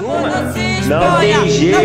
Uma. Não tem jeito.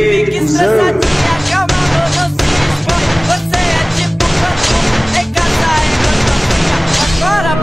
Agora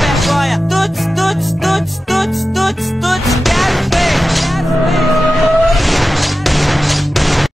vergonha, tuts, tuts, tuts, tuts, tuts, tuts.